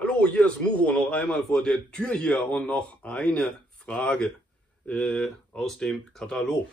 Hallo, hier ist Muho noch einmal vor der Tür hier und noch eine Frage äh, aus dem Katalog.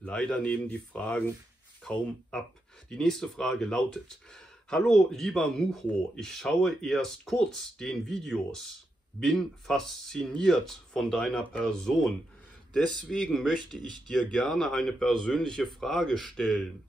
Leider nehmen die Fragen kaum ab. Die nächste Frage lautet, Hallo lieber Muho, ich schaue erst kurz den Videos, bin fasziniert von deiner Person. Deswegen möchte ich dir gerne eine persönliche Frage stellen.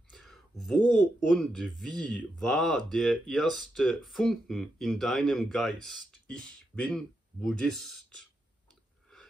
Wo und wie war der erste Funken in deinem Geist? Ich bin Buddhist.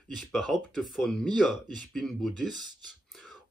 Ich behaupte von mir, ich bin Buddhist,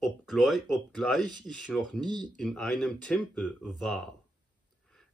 obgleich ich noch nie in einem Tempel war.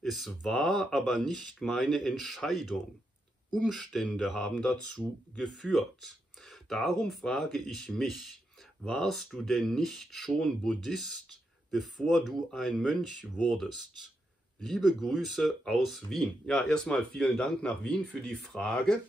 Es war aber nicht meine Entscheidung. Umstände haben dazu geführt. Darum frage ich mich, warst du denn nicht schon Buddhist, bevor du ein Mönch wurdest. Liebe Grüße aus Wien. Ja, erstmal vielen Dank nach Wien für die Frage.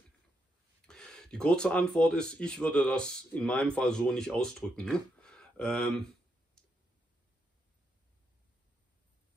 Die kurze Antwort ist, ich würde das in meinem Fall so nicht ausdrücken. Ähm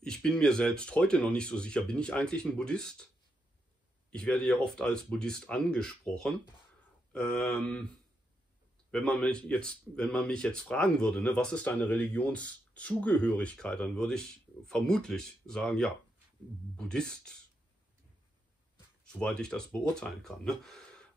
ich bin mir selbst heute noch nicht so sicher, bin ich eigentlich ein Buddhist? Ich werde ja oft als Buddhist angesprochen. Ähm wenn man mich jetzt, wenn man mich jetzt fragen würde, ne, was ist deine Religionszugehörigkeit, dann würde ich vermutlich sagen, ja, Buddhist, soweit ich das beurteilen kann. Ne?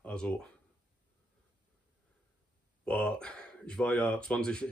Also war, ich war ja 20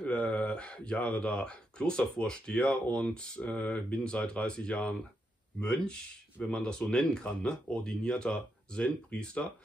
äh, Jahre da Klostervorsteher und äh, bin seit 30 Jahren Mönch, wenn man das so nennen kann, ne? ordinierter Zen-Priester.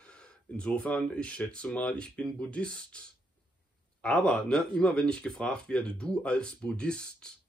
Insofern, ich schätze mal, ich bin Buddhist. Aber ne, immer wenn ich gefragt werde, du als Buddhist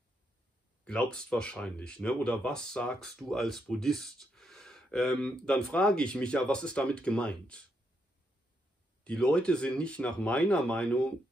glaubst wahrscheinlich, ne? oder was sagst du als Buddhist, ähm, dann frage ich mich ja, was ist damit gemeint? Die Leute sind nicht nach meiner Meinung,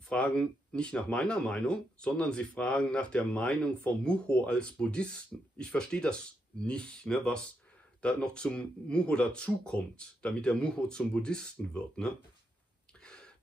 fragen nicht nach meiner Meinung, sondern sie fragen nach der Meinung vom Muho als Buddhisten. Ich verstehe das nicht, ne, was da noch zum Muho dazukommt, damit der Muho zum Buddhisten wird. Ne?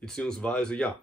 Beziehungsweise, ja,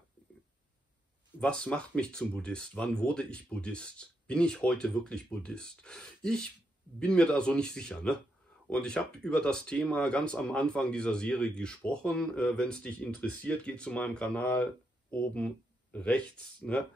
was macht mich zum Buddhist? Wann wurde ich Buddhist? Bin ich heute wirklich Buddhist? Ich bin mir da so nicht sicher. Ne? Und ich habe über das Thema ganz am Anfang dieser Serie gesprochen. Äh, Wenn es dich interessiert, geh zu meinem Kanal oben rechts ne,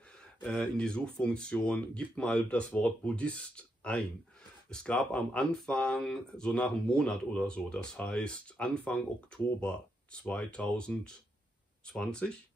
äh, in die Suchfunktion, gib mal das Wort Buddhist ein. Es gab am Anfang, so nach einem Monat oder so, das heißt Anfang Oktober 2020,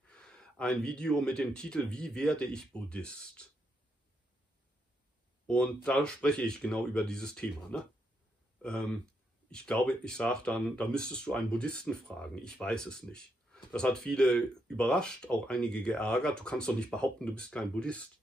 ein Video mit dem Titel Wie werde ich Buddhist? Und da spreche ich genau über dieses Thema. Ne? Ähm, ich glaube, ich sage dann, da müsstest du einen Buddhisten fragen. Ich weiß es nicht. Das hat viele überrascht, auch einige geärgert. Du kannst doch nicht behaupten, du bist kein Buddhist.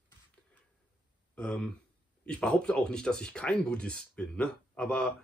Ähm, ich behaupte auch nicht, dass ich kein Buddhist bin, ne? aber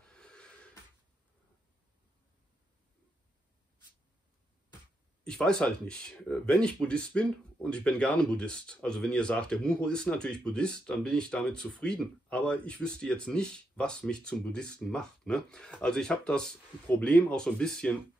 ich weiß halt nicht. Wenn ich Buddhist bin, und ich bin gerne Buddhist, also wenn ihr sagt, der Muho ist natürlich Buddhist, dann bin ich damit zufrieden. Aber ich wüsste jetzt nicht, was mich zum Buddhisten macht. Ne? Also ich habe das Problem auch so ein bisschen,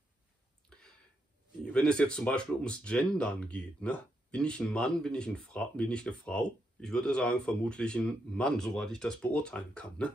wenn es jetzt zum Beispiel ums Gendern geht. Ne? Bin ich ein Mann, bin ich, ein bin ich eine Frau? ich würde sagen, vermutlich ein Mann, soweit ich das beurteilen kann. Ne?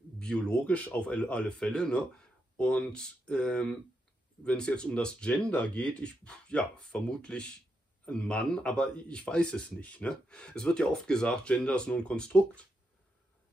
Biologisch auf alle Fälle. Ne? Und ähm, wenn es jetzt um das Gender geht, ich, ja, vermutlich ein Mann, aber ich weiß es nicht. Ne? Es wird ja oft gesagt, Gender ist nur ein Konstrukt.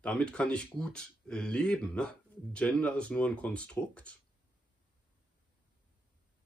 Damit kann ich gut äh, leben. Ne? Gender ist nur ein Konstrukt.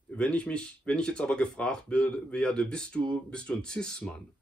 Wenn ich mich, wenn ich jetzt aber gefragt werde, bist du, bist du ein Cis-Mann?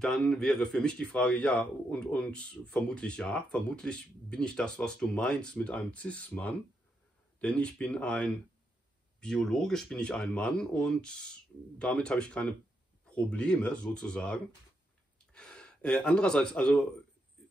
Dann wäre für mich die Frage ja und, und vermutlich ja. Vermutlich bin ich das, was du meinst mit einem Cis-Mann, denn ich bin ein, biologisch bin ich ein Mann und damit habe ich keine Probleme sozusagen. Äh, andererseits, also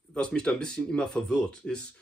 was mich da ein bisschen immer verwirrt, ist,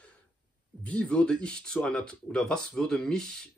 wie würde ich zu einer, oder was würde mich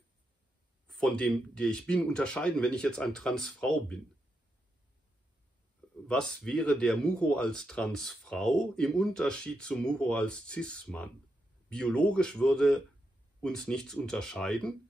von dem, der ich bin, unterscheiden, wenn ich jetzt ein Transfrau bin? Was wäre der Mucho als Transfrau im Unterschied zum Mucho als Cis-Mann? Biologisch würde uns nichts unterscheiden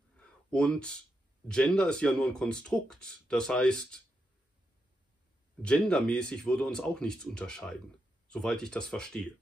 und Gender ist ja nur ein Konstrukt. Das heißt, gendermäßig würde uns auch nichts unterscheiden, soweit ich das verstehe.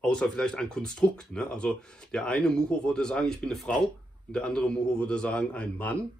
außer vielleicht ein Konstrukt. Ne? Also der eine Mucho würde sagen, ich bin eine Frau und der andere Mucho würde sagen, ein Mann.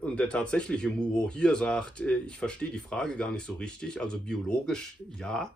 Und der tatsächliche Mucho hier sagt, äh, ich verstehe die Frage gar nicht so richtig, also biologisch ja,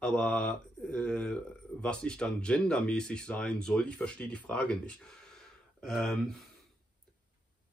aber äh, was ich dann gendermäßig sein soll, ich verstehe die Frage nicht. Ähm,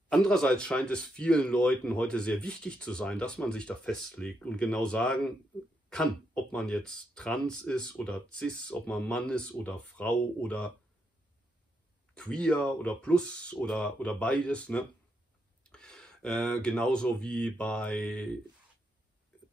andererseits scheint es vielen Leuten heute sehr wichtig zu sein, dass man sich da festlegt und genau sagen kann, ob man jetzt trans ist oder cis, ob man Mann ist oder Frau oder queer oder plus oder, oder beides. Ne? Äh, genauso wie bei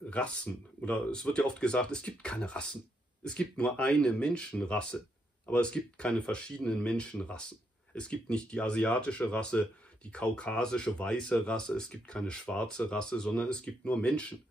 Rassen. Oder es wird ja oft gesagt, es gibt keine Rassen. Es gibt nur eine Menschenrasse. Aber es gibt keine verschiedenen Menschenrassen. Es gibt nicht die asiatische Rasse, die kaukasische weiße Rasse, es gibt keine schwarze Rasse, sondern es gibt nur Menschen.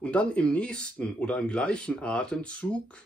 Und dann im nächsten oder im gleichen Atemzug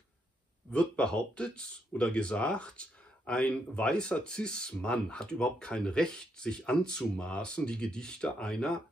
wird behauptet oder gesagt, ein weißer Cis-Mann hat überhaupt kein Recht, sich anzumaßen, die Gedichte einer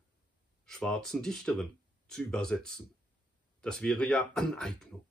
schwarzen Dichterin zu übersetzen. Das wäre ja Aneignung.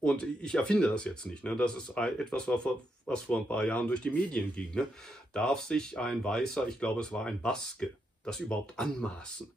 Und ich erfinde das jetzt nicht. Ne? Das ist etwas, was vor ein paar Jahren durch die Medien ging. Ne? Darf sich ein Weißer, ich glaube es war ein Baske, das überhaupt anmaßen?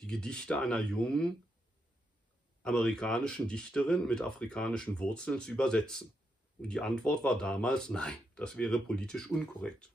Die Gedichte einer jungen amerikanischen Dichterin mit afrikanischen Wurzeln zu übersetzen. Und die Antwort war damals nein, das wäre politisch unkorrekt.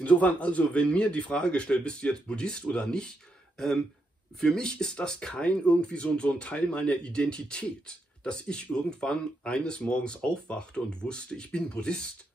Insofern also, wenn mir die Frage gestellt, bist du jetzt Buddhist oder nicht, ähm, für mich ist das kein irgendwie so, so ein Teil meiner Identität, dass ich irgendwann eines Morgens aufwachte und wusste, ich bin Buddhist.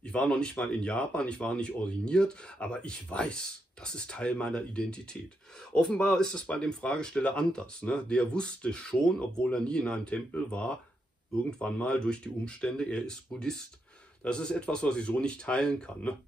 Ich war noch nicht mal in Japan, ich war nicht ordiniert, aber ich weiß, das ist Teil meiner Identität. Offenbar ist es bei dem Fragesteller anders. Ne? Der wusste schon, obwohl er nie in einem Tempel war, irgendwann mal durch die Umstände, er ist Buddhist. Das ist etwas, was ich so nicht teilen kann. Ne?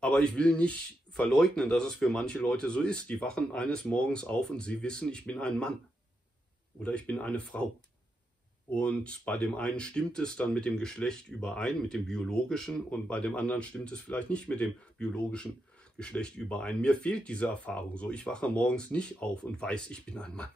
Aber ich will nicht verleugnen, dass es für manche Leute so ist. Die wachen eines Morgens auf und sie wissen, ich bin ein Mann oder ich bin eine Frau. Und bei dem einen stimmt es dann mit dem Geschlecht überein, mit dem biologischen, und bei dem anderen stimmt es vielleicht nicht mit dem biologischen Geschlecht überein. Mir fehlt diese Erfahrung so. Ich wache morgens nicht auf und weiß, ich bin ein Mann.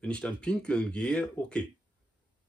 Wenn ich dann pinkeln gehe, okay,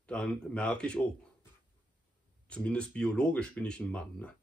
dann merke ich, oh, zumindest biologisch bin ich ein Mann. Ne?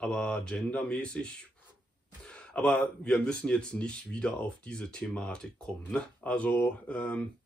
aber gendermäßig. Aber wir müssen jetzt nicht wieder auf diese Thematik kommen. Ne? Also ähm,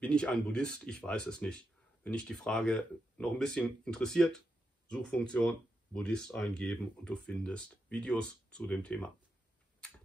bin ich ein Buddhist? Ich weiß es nicht. Wenn dich die Frage noch ein bisschen interessiert, Suchfunktion Buddhist eingeben und du findest Videos zu dem Thema.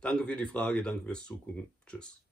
Danke für die Frage, danke fürs Zugucken. Tschüss.